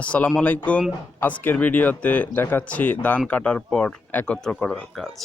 আসসালামু আলাইকুম। আজকের ভিডিওতে দেখাচ্ছি ধান কাটার পর একত্র করার কাজ।